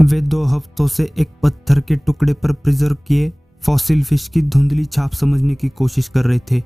वे दो हफ्तों से एक पत्थर के टुकड़े पर प्रिजर्व किए फॉसिल फ़िश की धुंधली छाप समझने की कोशिश कर रहे थे।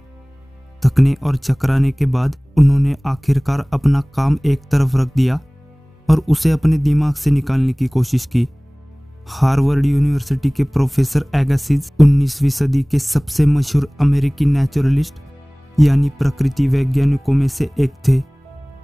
थकने और चकराने के बाद उन्होंने आखिरकार अपना काम एक तरफ़ रख दिया और उसे अपने दिमाग से निकालने की कोशिश की। हार्वर्ड यूनिवर्सिटी के प्रोफेसर एगासिस 19वीं सदी के सबसे मशहूर अमेरिकी नेचुरलिस्ट यानी प्रकृति वैज्ञानिकों में से एक थे।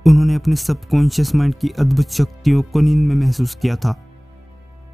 उन्होंने अपने सबकॉन्शियस माइंड की अद्भुत शक्तियों को नींद में महसूस किया था।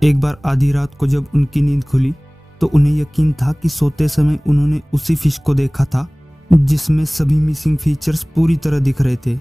एक बार आधी रात को जब उनकी नींद खुली तो उन्हें यकीन था कि सोते समय उन्होंने उसी फ़िश को देखा था, जिसमें सभी मिसिंग फीचर्स पूरी तरह दिख रहे थे।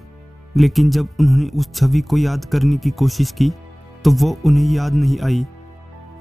लेकिन जब उन्होंने उस छवि को याद करने की कोशिश की तो वो उन्हें याद नहीं आई।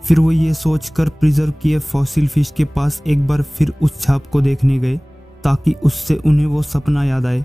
फिर वो ये सोचकर प्रिजर्व किए फॉसिल फ़िश के पास एक बार फिर उस छाप को देखने गए ताकि उससे उन्हें वो सपना याद आए।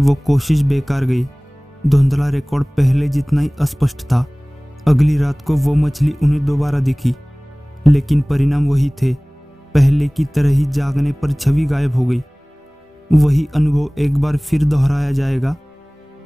वो कोशिश बेकार गई। धुंधला रिकॉर्ड पहले जितना ही अस्पष्ट था। अगली रात को वो मछली उन्हें दोबारा दिखी। लेकिन परिणाम वही थे। पहले की तरह ही जागने पर छवि गायब हो गई। वही अनुभव एक बार फिर दोहराया जाएगा।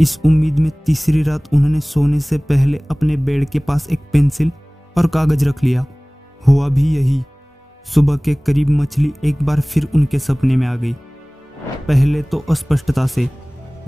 इस उम्मीद में तीसरी रात उन्होंने सोने से पहले अपने बेड के पास एक पेंसिल और कागज़ रख लिया। हुआ भी यही। सुबह के करीब मछली एक बार फिर उनके सपने में आ गई। पहले तो अस्पष्टता से,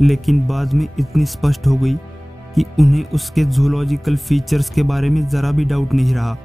लेकिन बाद में इतनी स्पष्ट हो गई कि उन्हें उसके जूलॉजिकल फीचर्स के बारे में ज़रा भी डाउट नहीं रहा।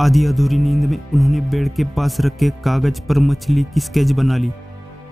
आधी अधूरी नींद में उन्होंने बेड के पास रखे कागज़ पर मछली की स्केच बना ली।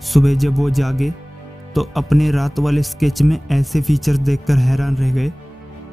सुबह जब वो जागे तो अपने रात वाले स्केच में ऐसे फीचर्स देखकर हैरान रह गए,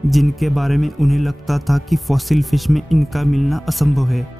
जिनके बारे में उन्हें लगता था कि फॉसिल फ़िश में इनका मिलना असंभव है।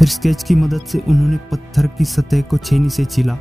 फिर स्केच की मदद से उन्होंने पत्थर की सतह को छेनी से छीला,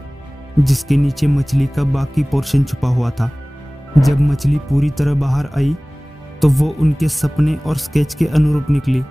जिसके नीचे मछली का बाकी पोर्शन छुपा हुआ था। जब मछली पूरी तरह बाहर आई तो वो उनके सपने और स्केच के अनुरूप निकली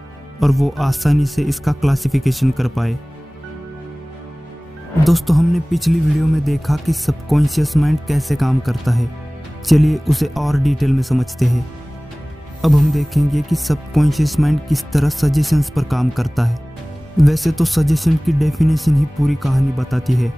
और वो आसानी से इसका क्लासिफिकेशन कर पाए। दोस्तों, हमने पिछली वीडियो में देखा कि सबकॉन्शियस माइंड कैसे काम करता है। चलिए उसे और डिटेल में समझते हैं। अब हम देखेंगे कि सबकॉन्शियस माइंड किस तरह सजेशंस पर काम करता है। वैसे तो सजेशन की डेफिनेशन ही पूरी कहानी बताती है।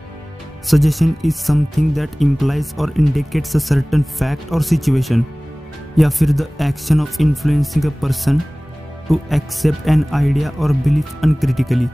Suggestion is something that implies और इंडिकेट्स अ सर्टन फैक्ट और सिचुएशन या फिर the action of influencing a person to accept an idea और बिलीव अनक्रिटिकली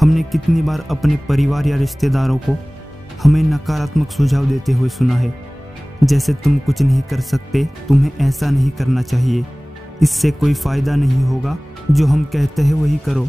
हमने कितनी बार अपने परिवार या रिश्तेदारों को हमें नकारात्मक सुझाव देते हुए सुना है, जैसे तुम कुछ नहीं कर सकते, तुम्हें ऐसा नहीं करना चाहिए। इससे कोई फ़ायदा नहीं होगा। जो हम कहते हैं वही करो।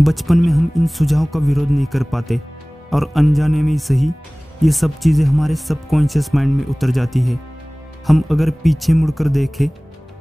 बचपन में हम इन सुझाव का विरोध नहीं कर पाते और अनजाने में ही सही। ये सब चीज़ें हमारे सबकॉन्शियस माइंड में उतर जाती है। हम अगर पीछे मुड़कर देखें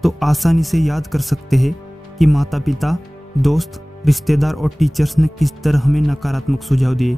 तो आसानी से याद कर सकते हैं कि माता पिता दोस्त, रिश्तेदार और टीचर्स ने किस तरह हमें नकारात्मक सुझाव दिए।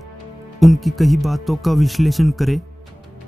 उनकी कही बातों का विश्लेषण करें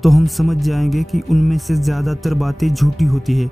तो हम समझ जाएँगे कि उनमें से ज़्यादातर बातें झूठी होती है।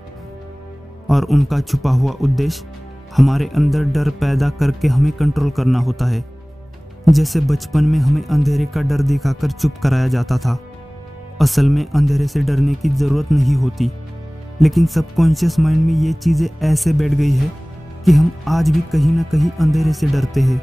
और उनका छुपा हुआ उद्देश्य हमारे अंदर डर पैदा करके हमें कंट्रोल करना होता है। जैसे बचपन में हमें अंधेरे का डर दिखाकर चुप कराया जाता था। असल में अंधेरे से डरने की ज़रूरत नहीं होती। लेकिन सबकॉन्शियस माइंड में ये चीज़ें ऐसे बैठ गई है कि हम आज भी कहीं ना कहीं अंधेरे से डरते हैं।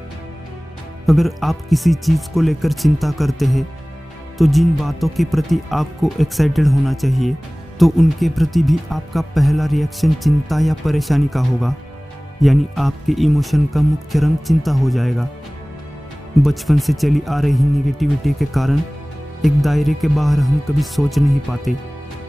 अगर आप किसी चीज़ को लेकर चिंता करते हैं तो जिन बातों के प्रति आपको एक्साइटेड होना चाहिए तो उनके प्रति भी आपका पहला रिएक्शन चिंता या परेशानी का होगा। यानी आपके इमोशन का मुख्य रंग चिंता हो जाएगा। बचपन से चली आ रही निगेटिविटी के कारण एक दायरे के बाहर हम कभी सोच नहीं पाते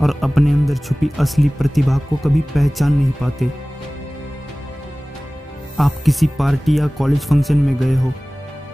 और अपने अंदर छुपी असली प्रतिभा को कभी पहचान नहीं पाते। आप किसी पार्टी या कॉलेज फ़ंक्शन में गए हो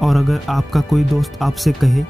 और अगर आपका कोई दोस्त आपसे कहे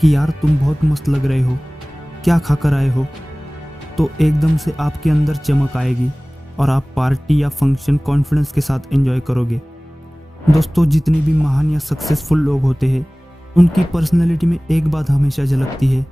कि, यार, तुम बहुत मस्त लग रहे हो। क्या खाकर आए हो? तो एकदम से आपके अंदर चमक आएगी और आप पार्टी या फ़ंक्शन कॉन्फिडेंस के साथ एंजॉय करोगे। दोस्तों, जितने भी महान या सक्सेसफुल लोग होते हैं, उनकी पर्सनैलिटी में एक बात हमेशा झलकती है।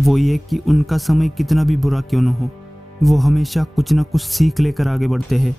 वो ये कि उनका समय कितना भी बुरा क्यों ना हो, वो हमेशा कुछ ना कुछ सीख लेकर आगे बढ़ते हैं।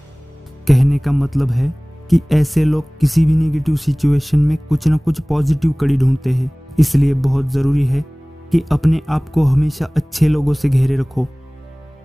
कहने का मतलब है कि ऐसे लोग किसी भी नेगेटिव सिचुएशन में कुछ ना कुछ पॉजिटिव कड़ी ढूंढते हैं। इसलिए बहुत ज़रूरी है कि अपने आप को हमेशा अच्छे लोगों से घेरे रखो।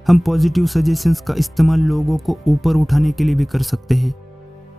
हम पॉजिटिव सजेशंस का इस्तेमाल लोगों को ऊपर उठाने के लिए भी कर सकते हैं।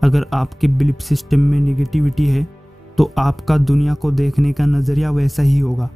अगर आपके बिलीफ सिस्टम में निगेटिविटी है तो आपका दुनिया को देखने का नज़रिया वैसा ही होगा।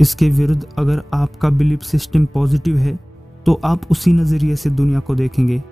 इसके विरुद्ध अगर आपका बिलीफ सिस्टम पॉजिटिव है तो आप उसी नज़रिए से दुनिया को देखेंगे।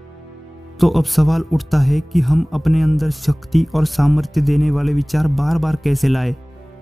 तो अब सवाल उठता है कि हम अपने अंदर शक्ति और सामर्थ्य देने वाले विचार बार बार कैसे लाए,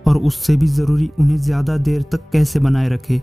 और उससे भी ज़रूरी उन्हें ज़्यादा देर तक कैसे बनाए रखें?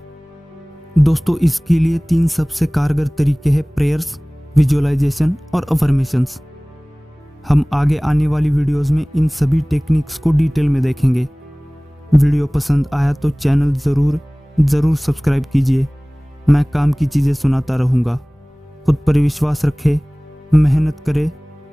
दोस्तों, इसके लिए तीन सबसे कारगर तरीके हैं प्रेयर्स विजुअलाइजेशन और अफर्मेशंस हम आगे आने वाली वीडियोस में इन सभी टेक्निक्स को डिटेल में देखेंगे। वीडियो पसंद आया तो चैनल ज़रूर ज़रूर सब्सक्राइब कीजिए। मैं काम की चीज़ें सुनाता रहूँगा। खुद पर विश्वास रखें, मेहनत करे,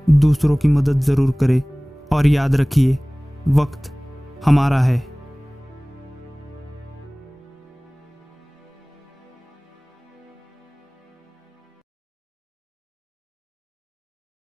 दूसरों की मदद ज़रूर करे। और याद रखिए, वक्त हमारा है।